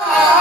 Oh!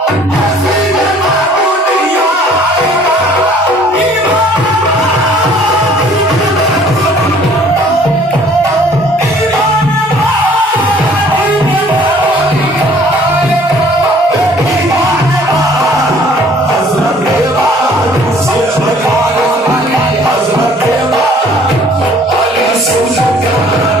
para São João.